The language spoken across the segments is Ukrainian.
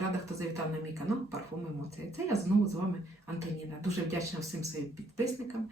рада, хто завітав на мій канал Парфум Емоції. Це я знову з вами Антоніна. Дуже вдячна всім своїм підписникам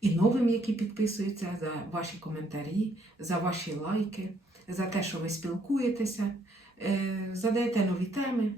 і новим, які підписуються, за ваші коментарі, за ваші лайки, за те, що ви спілкуєтеся, е, задаєте нові теми,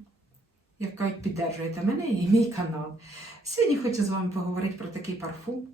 як кажуть, піддержуєте мене і мій канал. Сьогодні хочу з вами поговорити про такий парфум.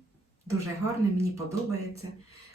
Дуже гарний, мені подобається.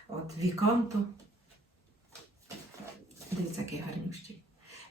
От Віканто. Дивіться, який гарнющий.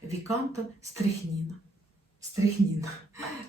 Віканто стрихніна. Стрихніна.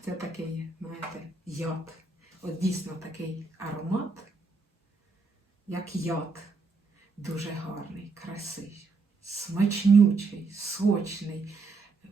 Це такий, знаєте, яд. От дійсно такий аромат, як яд. Дуже гарний, красивий, смачнючий, сочний,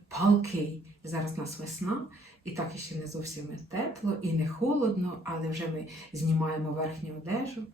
палкий. Зараз у нас весна, і так іще не зовсім тепло і не холодно, але вже ми знімаємо верхню одежу,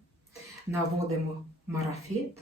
наводимо марафет.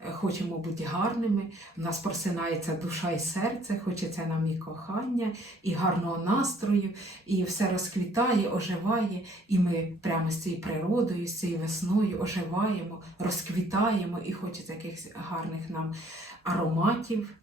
Е, Хочемо бути гарними, в нас просинається душа і серце, хочеться нам і кохання, і гарного настрою, і все розквітає, оживає, і ми прямо з цією природою, з цією весною оживаємо, розквітаємо, і хочеться якихось гарних нам ароматів,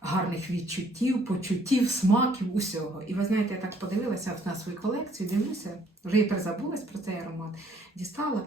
гарних відчуттів, почуттів, смаків, усього. І ви знаєте, я так подивилася на свою колекцію, дивлюся, вже і призабулась про цей аромат. Дістала,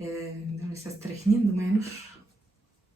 е, дивлюся, стрихнін, думаю, ну ж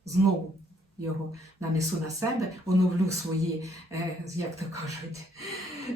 знову його нанесу на себе, оновлю свої, е, як то кажуть,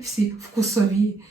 всі вкусові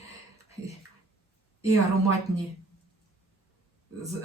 і ароматні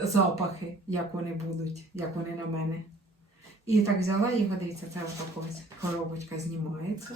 запахи, як вони будуть, як вони на мене. І так взяла його, дивіться, це ось коробочка знімається.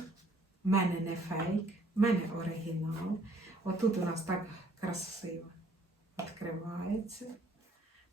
В мене не фейк, в мене оригінал. Отут у нас так красиво відкривається.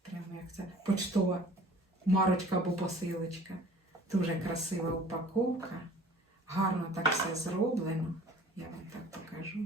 Прямо як це почтова марочка або посилочка. Дуже красива упаковка. Гарно так все зроблено. Я вам так покажу.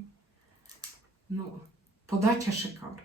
Ну, подача шикарна.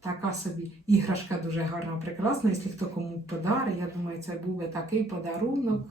Така собі іграшка дуже гарна, прекрасна. Якщо хто кому подарить, я думаю, це був би такий подарунок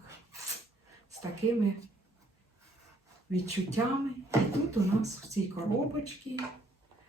з такими відчуттями. І тут у нас в цій коробочці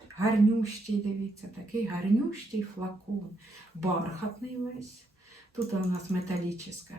гарнющий, дивіться, такий гарнющий флакон, бархатний весь. Тут у нас металічна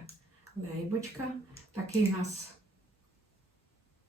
лейбочка, такий у нас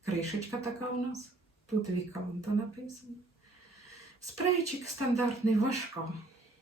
кришечка така у нас. Тут віканто написано. Спрейчик стандартний, важка,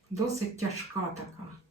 досить тяжка така.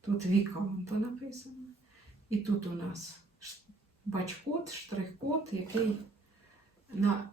Тут віканто написано. І тут у нас бачкод, штрих-код, який на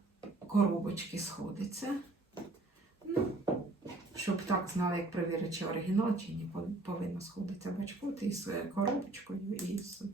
коробочки сходиться. Щоб так знали, як перевірити, чи оригінал, чи ні, пов- повинно сходитися бачкод із е, коробочкою, і з е,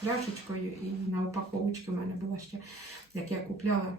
фляшечкою, і на упаковочці в мене була ще, як я купляла,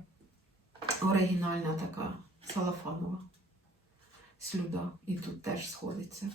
оригінальна така салафанова слюда. І тут теж сходиться.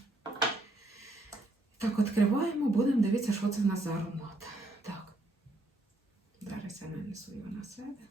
Так, відкриваємо, будемо дивитися, що це в нас за аромат. Так. Зараз я нанесу його на себе.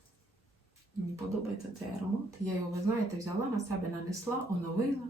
Мені подобається цей аромат. Я його, ви знаєте, взяла на себе, нанесла, оновила.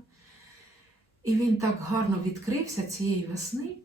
І він так гарно відкрився цієї весни.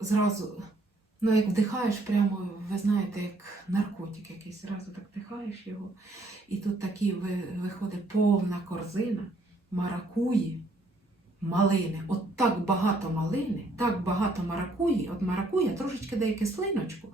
Зразу, ну, як вдихаєш прямо, ви знаєте, як наркотик якийсь, зразу так вдихаєш його. І тут такі виходить повна корзина маракуї, малини. От так багато малини, так багато маракуї. От маракуя трошечки дає кислиночку.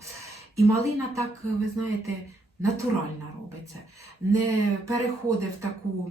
І малина так, ви знаєте, натуральна робиться. Не переходить в таку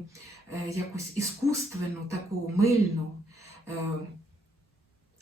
е, якусь іскусственну, таку мильну, е,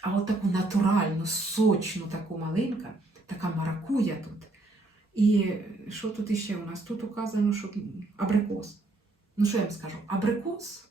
а от таку натуральну, сочну таку малинка, така маракуя тут. І що тут іще у нас? Тут указано, що абрикос. Ну, що я вам скажу? Абрикос.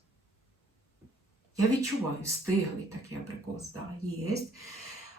Я відчуваю стиглий такий абрикос, да, є.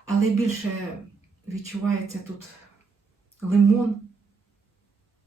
Але більше відчувається тут лимон.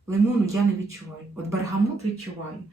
Лимону я не відчуваю. От бергамот відчуваю.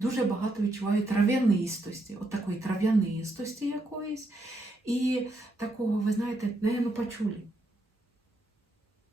Дуже багато відчуваю трав'янистості, от такої трав'янистості якоїсь. І такого, ви знаєте, ну, пачулі.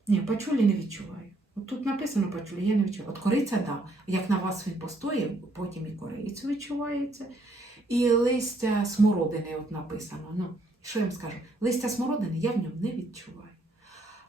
Ні, пачулі не відчуваю. От тут написано пачулі, я не відчуваю. От кориця, так. Да. Як на вас він постоїв, потім і корицю відчувається. І листя смородини от написано. Ну, що я вам скажу? Листя смородини я в ньому не відчуваю.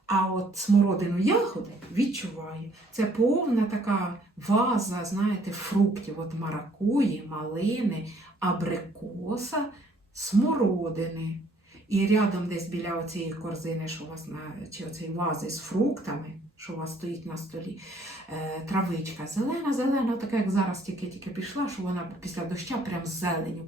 А от смородину ягоди відчуваю. Це повна така ваза, знаєте, фруктів, от маракуї, малини, абрикоса, смородини. І рядом десь біля оцієї корзини, що у вас на чи оцієї вази з фруктами, що у вас стоїть на столі. Е, травичка зелена, зелена, така як зараз тільки-тільки пішла, що вона після доща прям зеленю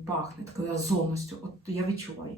пахне, такою озонністю. От я відчуваю.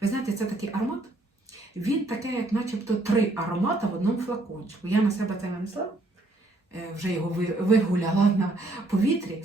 Ви знаєте, це такий аромат. Він таке, як начебто три аромати в одному флакончику. Я на себе це нанесла, е, вже його вигуляла на повітрі.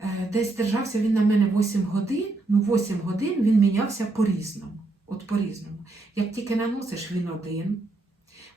Е, Десь держався він на мене 8 годин, ну 8 годин він мінявся по-різному. От по-різному. Як тільки наносиш, він один.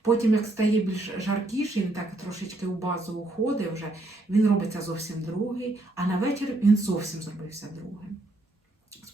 Потім, як стає більш жаркіший, він так трошечки у базу уходить вже, він робиться зовсім другий, а на вечір він зовсім зробився другим.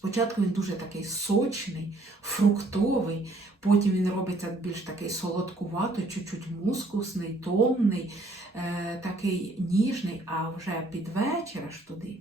Спочатку він дуже такий сочний, фруктовий, потім він робиться більш такий солодкуватий, чуть-чуть мускусний, томний, е, такий ніжний, а вже під вечір аж туди,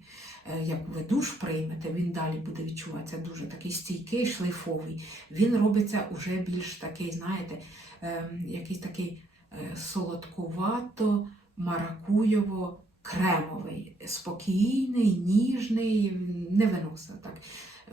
е, як ви душ приймете, він далі буде відчуватися дуже такий стійкий, шлейфовий. Він робиться вже більш такий, знаєте, е, якийсь такий е, солодкувато, маракуйово, кремовий, спокійний, ніжний, не виносить так.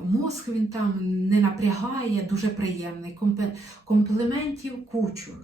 Мозк він там не напрягає, дуже приємний. Компліментів кучу.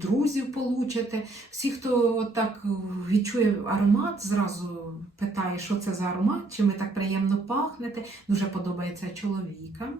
Друзів получите. Всі, хто так відчує аромат, зразу питає, що це за аромат, чи ви так приємно пахнете. Дуже подобається чоловікам.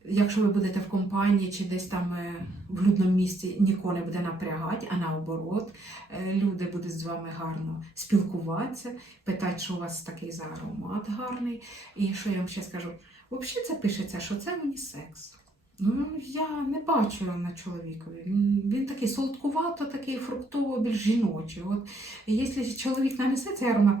Якщо ви будете в компанії чи десь там е, в людному місці, нікого не буде напрягати, а наоборот, е, люди будуть з вами гарно спілкуватися, питати, що у вас такий за аромат гарний. І що я вам ще скажу? Взагалі це пишеться, що це мені секс. Ну, я не бачу на чоловікові. Він, такий солодкувато, такий фруктово, більш жіночий. От якщо чоловік нанесе цей аромат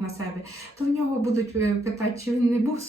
на себе, то в нього будуть е, питати, чи він не був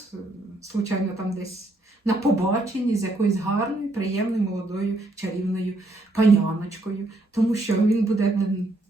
случайно там десь на побаченні з якоюсь гарною, приємною, молодою, чарівною паняночкою. Тому що він буде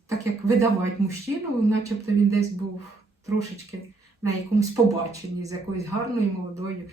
так як видавати мужчину, начебто він десь був трошечки на якомусь побаченні з якоюсь гарною молодою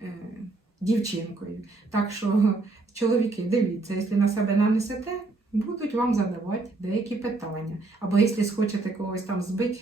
е, дівчинкою. Так що, чоловіки, дивіться, якщо на себе нанесете, будуть вам задавати деякі питання. Або якщо схочете когось там збити,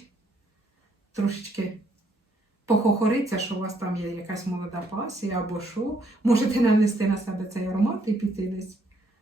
трошечки похохориться, що у вас там є якась молода пасія або що, можете нанести на себе цей аромат і піти десь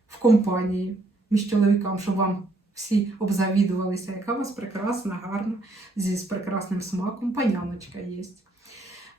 в компанії між чоловікам, щоб вам всі обзавідувалися, яка у вас прекрасна, гарна, з прекрасним смаком, паняночка є.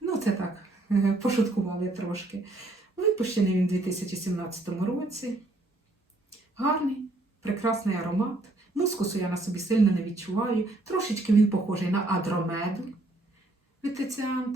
Ну, це так, е, пошуткували трошки. Випущений він у 2017 році. Гарний, прекрасний аромат. Мускусу я на собі сильно не відчуваю. Трошечки він похожий на адромеду від Тиціан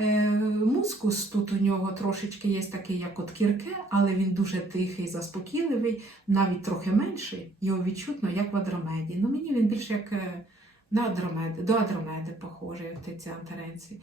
Е, мускус тут у нього трошечки є такий, як от кірке, але він дуже тихий, заспокійливий, навіть трохи менший, його відчутно, як в адромеді. Ну, мені він більше як е, на адромеди, до адромеди похожий в Тиціан Теренці.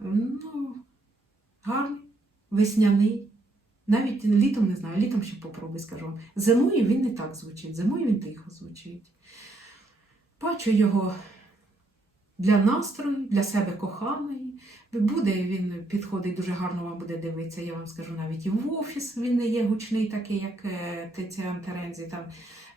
Ну, гарний, весняний. Навіть літом не знаю, літом ще попробуй, скажу. Зимою він не так звучить, зимою він тихо звучить. Бачу його для настрою, для себе коханої. Буде він підходить дуже гарно вам буде дивитися. Я вам скажу навіть і в офіс він не є гучний, такий, як е, Тиціан Терензі, там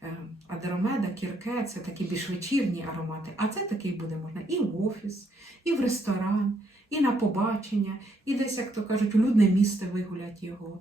е, Адеромеда, Кірке, це такі більш вечірні аромати. А це такий буде можна і в офіс, і в ресторан, і на побачення, і десь, як то кажуть, у людне місце вигулять його.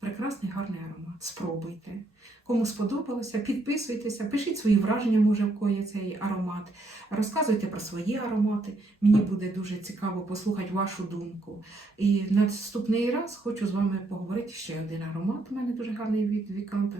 Прекрасний гарний аромат. Спробуйте. Кому сподобалося, підписуйтеся, пишіть свої враження, може, в кого є цей аромат. Розказуйте про свої аромати. Мені буде дуже цікаво послухати вашу думку. І наступний раз хочу з вами поговорити ще один аромат. У мене дуже гарний від Віканта.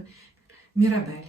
Мірабель.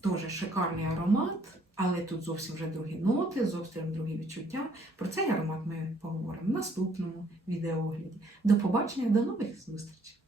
Теж шикарний аромат, але тут зовсім вже другі ноти, зовсім другі відчуття. Про цей аромат ми поговоримо в наступному відеоогляді. До побачення, до нових зустрічей!